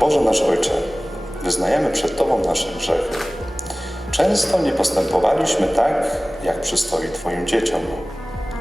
Boże nasz Ojcze, wyznajemy przed Tobą nasze grzechy. Często nie postępowaliśmy tak, jak przystoi Twoim dzieciom,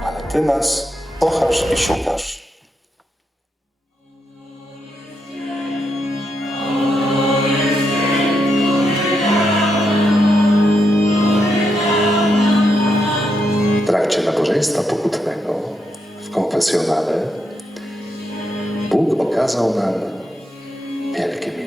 ale Ty nas kochasz i szukasz.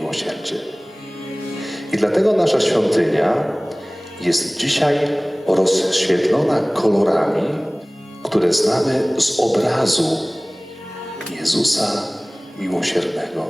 Miłosierdzie. I dlatego nasza świątynia jest dzisiaj rozświetlona kolorami, które znamy z obrazu Jezusa Miłosiernego.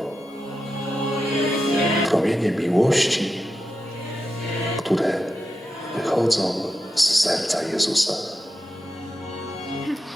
Promienie miłości, które wychodzą z serca Jezusa.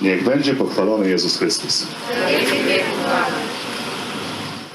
Niech będzie pochwalony Jezus Chrystus.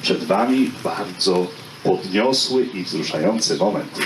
Przed Wami bardzo podniosły i wzruszający moment.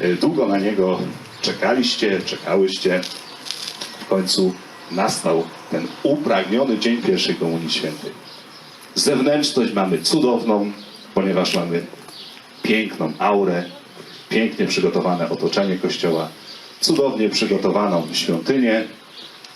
E, Długo na niego czekaliście, czekałyście. W końcu nastał ten upragniony dzień pierwszej Komunii Świętej. Zewnętrzność mamy cudowną, ponieważ mamy piękną aurę, pięknie przygotowane otoczenie kościoła, cudownie przygotowaną świątynię,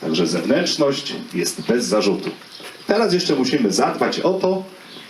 Także zewnętrzność jest bez zarzutu. Teraz jeszcze musimy zadbać o to,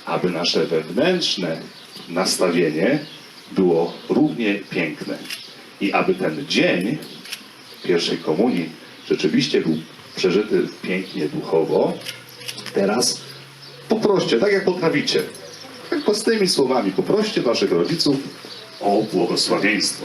aby nasze wewnętrzne nastawienie było równie piękne. I aby ten dzień pierwszej komunii rzeczywiście był przeżyty pięknie duchowo, teraz poproście, tak jak potraficie, tak prostymi słowami, poproście waszych rodziców o błogosławieństwo.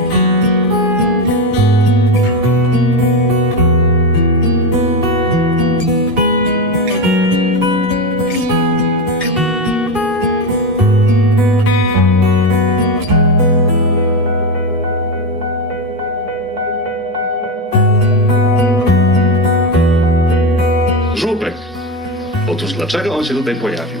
Dlaczego on się tutaj pojawił?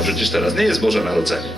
A przecież teraz nie jest Boże Narodzenie.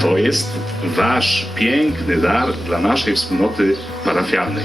To jest wasz piękny dar dla naszej wspólnoty parafialnej.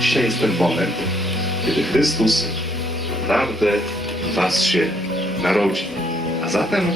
Dzisiaj jest ten moment, kiedy Chrystus naprawdę was się narodzi. A zatem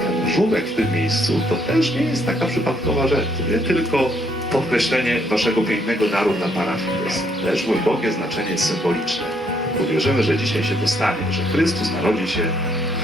ten żółbek w tym miejscu to też nie jest taka przypadkowa rzecz. Nie tylko podkreślenie waszego pięknego daru dla parafii. To jest też głębokie znaczenie symboliczne. Bo wierzymy, że dzisiaj się to stanie, że Chrystus narodzi się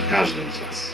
w każdym z was.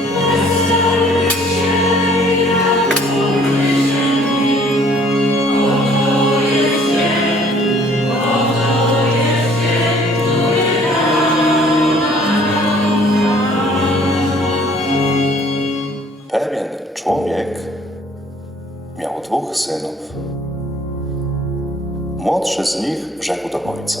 Rzekł do ojca: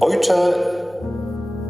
Ojcze,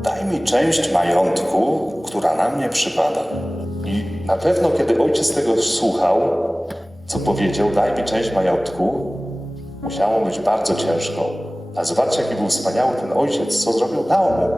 daj mi część majątku, która na mnie przypada. I na pewno, kiedy ojciec tego słuchał, co powiedział, daj mi część majątku, musiało być bardzo ciężko. A zobaczcie, jaki był wspaniały ten ojciec, co zrobił? Dał mu.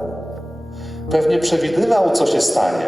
Pewnie przewidywał, co się stanie.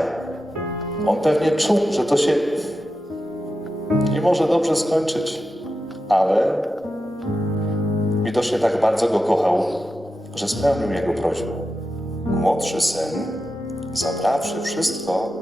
On pewnie czuł, że to się nie może dobrze skończyć, ale widocznie tak bardzo go kochał, że spełnił jego prośbę. Młodszy syn, zabrawszy wszystko,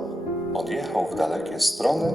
odjechał w dalekie strony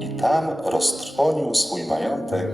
i tam roztrwonił swój majątek,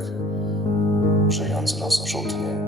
żyjąc rozrzutnie.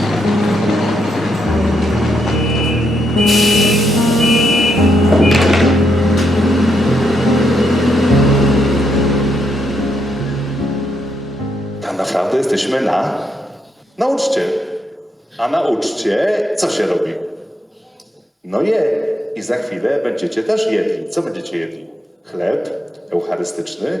Za chwilę będziecie też jedli. Co będziecie jedli? Chleb eucharystyczny,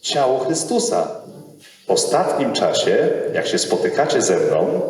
ciało Chrystusa. W ostatnim czasie, jak się spotykacie ze mną,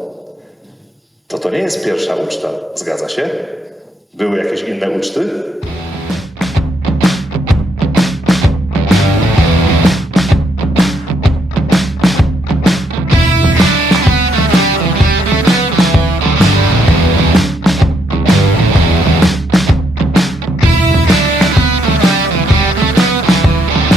to to nie jest pierwsza uczta. Zgadza się? Były jakieś inne uczty?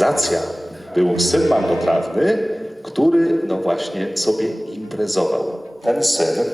Inscenizacja. Był syn marnotrawny, który no właśnie sobie imprezował. Ten syn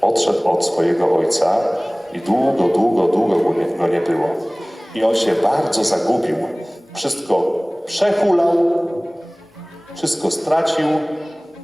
odszedł od swojego ojca i długo, długo, długo go nie, go nie było. I on się bardzo zagubił. Wszystko przehulał, wszystko stracił,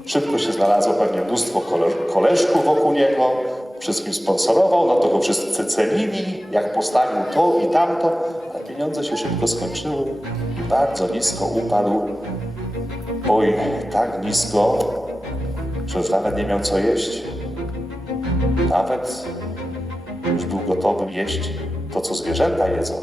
szybko się znalazło pewnie mnóstwo kole- koleżków wokół niego, wszystkim sponsorował, no to go wszyscy cenili, jak postawił to i tamto, pieniądze się szybko skończyły bardzo nisko upadł. Oj, tak nisko, że już nawet nie miał co jeść. Nawet już był gotowy jeść to, co zwierzęta jedzą.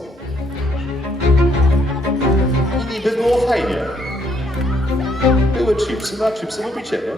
I niby było fajnie. Były chipsy, no a chipsy lubicie, nie?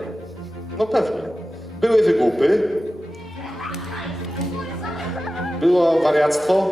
No pewnie. Były wygłupy. Było wariactwo.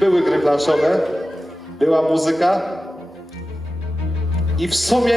Były gry planszowe. Była muzyka. I w sumie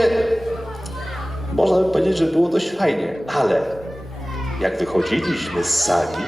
można by powiedzieć, że było dość fajnie, ale jak wychodziliśmy z sali,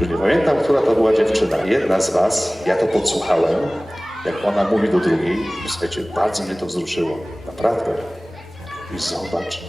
już nie pamiętam, która to była dziewczyna, jedna z was, ja to podsłuchałem, jak ona mówi do drugiej, słuchajcie, bardzo mnie to wzruszyło, naprawdę. I zobacz,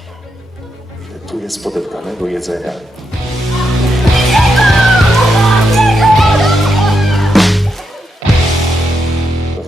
ile tu jest podeptanego jedzenia.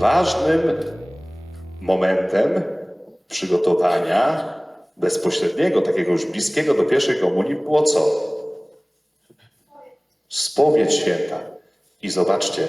Ważnym momentem przygotowania bezpośredniego, takiego już bliskiego do pierwszej komunii było co? Spowiedź święta. I zobaczcie,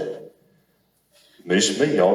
myśmy ją,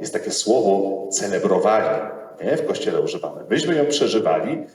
jest takie słowo, celebrowali, nie? W kościele używamy. Myśmy ją przeżywali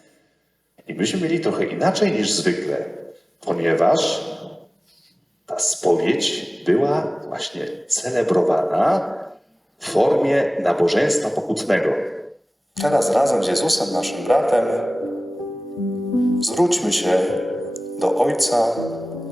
i myśmy mieli trochę inaczej niż zwykle, ponieważ ta spowiedź była właśnie celebrowana w formie nabożeństwa pokutnego. Teraz razem z Jezusem, naszym bratem, zwróćmy się do Ojca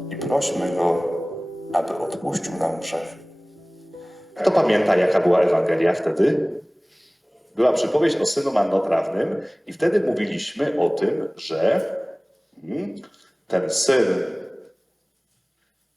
i prośmy Go, aby odpuścił nam grzech. Kto pamięta, jaka była Ewangelia wtedy? Była przypowieść o synu marnotrawnym i wtedy mówiliśmy o tym, że mm, ten syn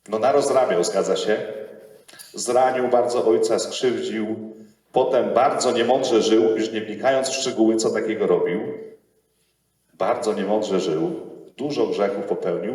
no narozrabiał, zgadza się? Zranił bardzo ojca, skrzywdził, potem bardzo niemądrze żył, już nie wnikając w szczegóły, co takiego robił. Bardzo niemądrze żył, dużo grzechów popełnił,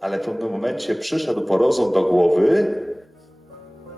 ale w pewnym momencie przyszedł po rozum do głowy.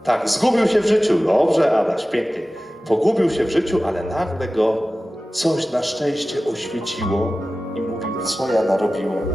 Tak, zgubił się w życiu. Dobrze, Adaś, pięknie. Pogubił się w życiu, ale nagle go coś na szczęście oświeciło i mówił, co ja narobiłem.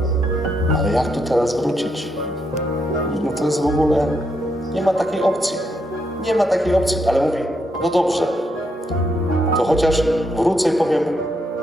Ale jak tu teraz wrócić? No to jest w ogóle, nie ma takiej opcji. Nie ma takiej opcji, ale mówi, no dobrze, to chociaż wrócę i powiem,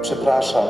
przepraszam,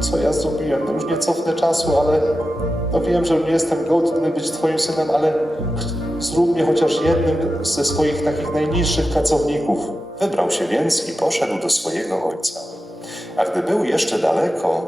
co ja zrobiłem, no już nie cofnę czasu, ale no wiem, że nie jestem godny być twoim synem, ale zrób mnie chociaż jednym ze swoich takich najniższych pracowników. Wybrał się więc i poszedł do swojego ojca. A gdy był jeszcze daleko,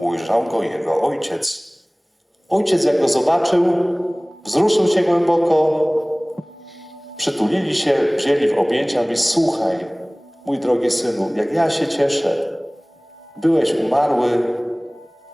ujrzał go jego ojciec Ojciec, jak go zobaczył, wzruszył się głęboko, przytulili się, wzięli w objęcia, mówi, słuchaj, mój drogi synu, jak ja się cieszę. Byłeś umarły,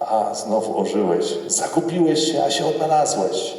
a znowu ożyłeś. Zagubiłeś się, a się odnalazłeś.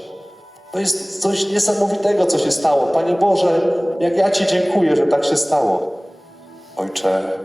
To jest coś niesamowitego, co się stało. Panie Boże, jak ja Ci dziękuję, że tak się stało. Ojcze,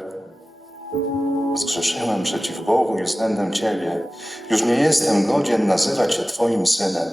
Zgrzeszyłem przeciw Bogu i względem Ciebie. Już nie jestem godzien nazywać się Twoim synem.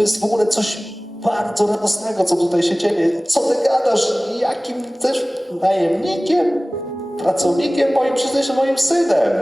To jest w ogóle coś bardzo radosnego, co tutaj się dzieje. Co Ty gadasz? Jakim też najemnikiem? Pracownikiem moim, jesteś moim synem.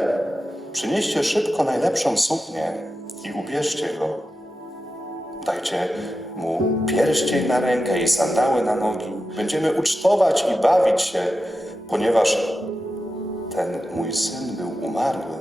Przynieście szybko najlepszą suknię i ubierzcie go. Dajcie mu pierścień na rękę i sandały na nogi. Będziemy ucztować i bawić się, ponieważ ten mój syn był umarły,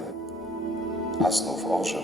a znów ożył.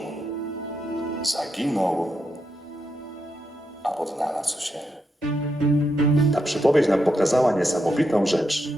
Zaginął, odnalazł się. Ta przypowieść nam pokazała niesamowitą rzecz,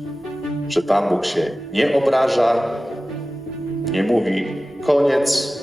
że Pan Bóg się nie obraża, nie mówi koniec,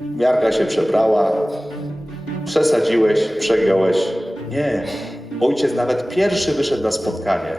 miarka się przebrała, przesadziłeś, przegiąłeś. Nie. Ojciec nawet pierwszy wyszedł na spotkanie.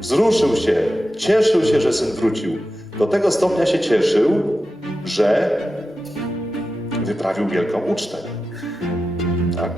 Wzruszył się, cieszył się, że syn wrócił. Do tego stopnia się cieszył, że wyprawił wielką ucztę. Tak?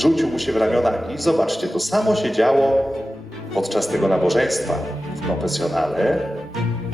Rzucił mu się w ramiona i zobaczcie, to samo się działo podczas tego nabożeństwa w konfesjonale.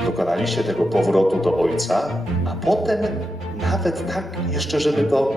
Dokonaliście tego powrotu do Ojca, a potem nawet tak jeszcze, żeby to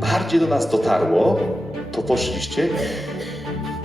bardziej do nas dotarło, to poszliście,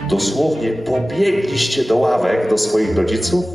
dosłownie pobiegliście do ławek do swoich rodziców,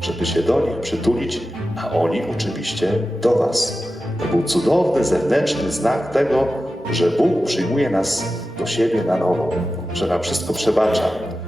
żeby się do nich przytulić, a oni oczywiście do was. To był cudowny zewnętrzny znak tego, że Bóg przyjmuje nas do siebie na nowo, że nam wszystko przebacza,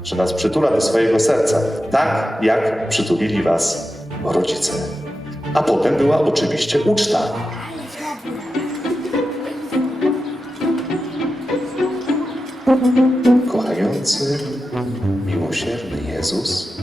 że nas przytula do swojego serca, tak jak przytulili was rodzice. A potem była oczywiście uczta. Kochający, miłosierny Jezus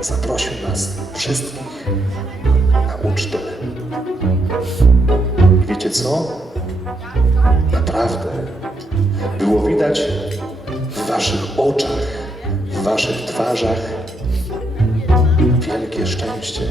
zaprosił nas wszystkich na ucztę. Wiecie co? Było widać w waszych oczach, w waszych twarzach wielkie szczęście,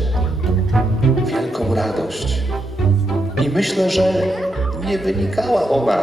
wielką radość. I myślę, że nie wynikała ona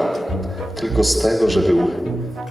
tylko z tego, że był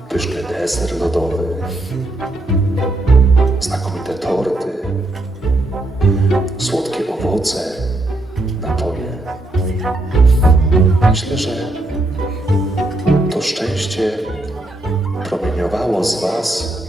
pyszny deser lodowy, znakomite torty, słodkie owoce, napoje. Myślę, że szczęście promieniowało z Was,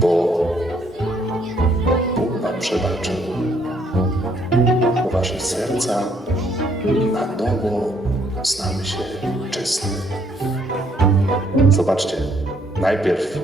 bo Bóg nam przebaczył, Wasze serca na nowo stały się czyste. Zobaczcie, najpierw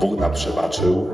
Bóg nam przebaczył,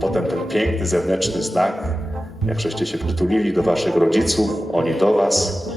potem ten piękny zewnętrzny znak, jak żeście się przytulili do waszych rodziców, oni do was,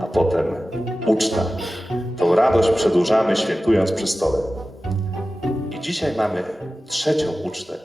a potem uczta. Radość przedłużamy, świętując przy stole. I dzisiaj mamy trzecią ucztę.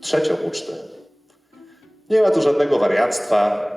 Trzecią ucztę. Nie ma tu żadnego wariactwa,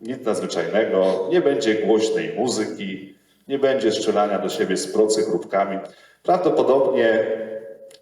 nic nadzwyczajnego, nie będzie głośnej muzyki, nie będzie strzelania do siebie z procy chrupkami. Prawdopodobnie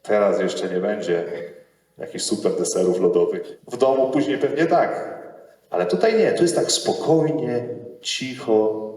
teraz jeszcze nie będzie jakichś super deserów lodowych. W domu później pewnie tak, ale tutaj nie, tu jest tak spokojnie, cicho,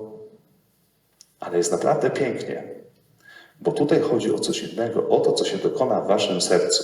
ale jest naprawdę pięknie, bo tutaj chodzi o coś innego, o to, co się dokona w waszym sercu.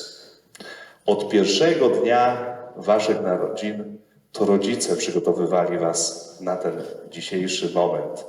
Od pierwszego dnia waszych narodzin to rodzice przygotowywali was na ten dzisiejszy moment.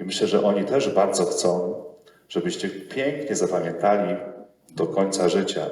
I myślę, że oni też bardzo chcą, żebyście pięknie zapamiętali do końca życia.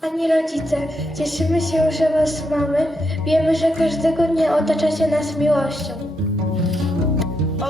Pani rodzice, cieszymy się, że Was mamy. Wiemy, że każdego dnia otaczacie nas miłością.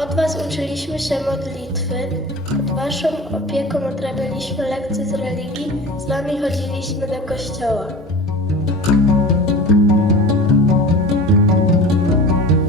Od Was uczyliśmy się modlitwy, pod Waszą opieką odrabialiśmy lekcje z religii, z Wami chodziliśmy do kościoła.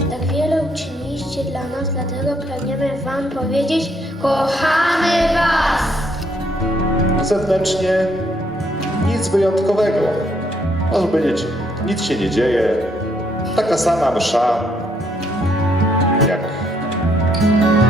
Tak wiele uczyniliście dla nas, dlatego pragniemy Wam powiedzieć Kochamy Was! Zewnętrznie nic wyjątkowego. Może powiedzieć, nic się nie dzieje. Taka sama msza,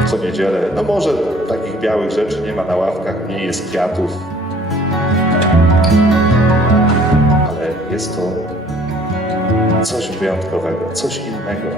co niedzielę. No może takich białych rzeczy nie ma na ławkach, nie jest kwiatów. Ale jest to coś wyjątkowego, coś innego.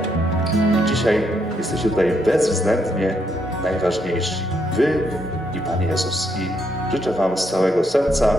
I dzisiaj jesteście tutaj bezwzględnie najważniejsi. Wy i Pan Jezus. I życzę Wam z całego serca,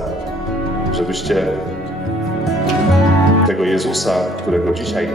żebyście tego Jezusa, którego dzisiaj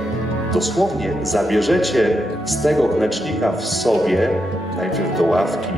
dosłownie zabierzecie z tego klęcznika w sobie, najpierw do ławki,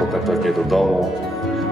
potem pewnie do domu,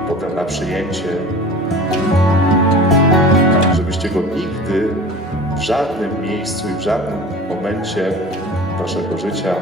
potem na przyjęcie, żebyście go nigdy w żadnym miejscu i w żadnym momencie waszego życia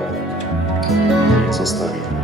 nie zostawili.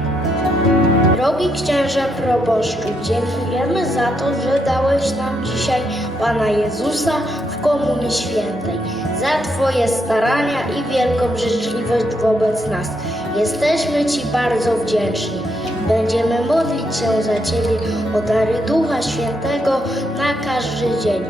Drogi księże proboszczu, dziękujemy za to, że dałeś nam dzisiaj Pana Jezusa w Komunii Świętej, za Twoje starania i wielką życzliwość wobec nas. Jesteśmy Ci bardzo wdzięczni. Będziemy modlić się za Ciebie o dary Ducha Świętego na każdy dzień.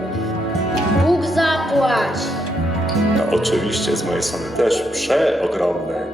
Bóg zapłać! No oczywiście z mojej strony też przeogromne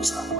zapłać.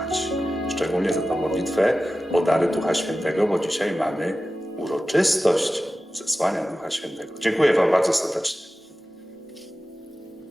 Szczególnie za tą modlitwę o dary Ducha Świętego, bo dzisiaj mamy uroczystość zesłania Ducha Świętego. Dziękuję Wam bardzo serdecznie.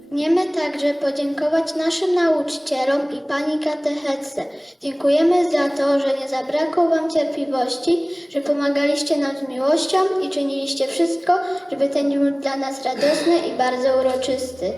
Chcemy także podziękować naszym nauczycielom i pani katechece. Dziękujemy za to, że nie zabrakło wam cierpliwości, że pomagaliście nam z miłością i czyniliście wszystko, żeby ten dzień był dla nas radosny i bardzo uroczysty.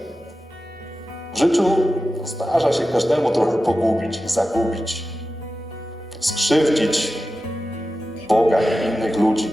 W życiu zdarza się każdemu trochę pogubić, zagubić, skrzywdzić Boga i innych ludzi,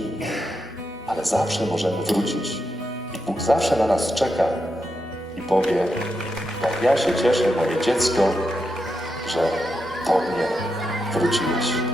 ale zawsze możemy wrócić. I Bóg zawsze na nas czeka i powie, jak ja się cieszę, moje dziecko, że do mnie wróciłeś.